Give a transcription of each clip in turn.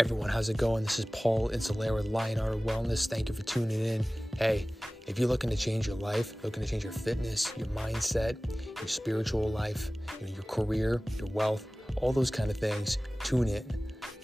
Everyone, how's it going? This is Paul Insulara with Lionheart Wellness. Thank you for tuning in. Hey, if you're looking to change your life, looking to change your fitness, your mindset, your spiritual life, your, your career, your wealth, all those kind of things, tune in.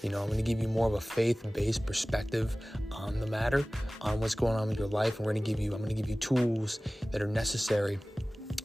You know, I'm going to give you more of a faith-based perspective on the matter, on what's going on with your life, and we're going to give you, I'm going to give you tools that are necessary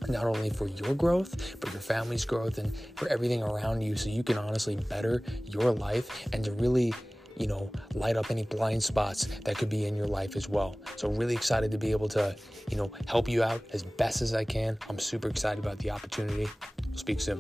not only for your growth, but your family's growth and for everything around you so you can honestly better your life and to really you know, light up any blind spots that could be in your life as well. So, really excited to be able to, you know, help you out as best as I can. I'm super excited about the opportunity. Speak soon.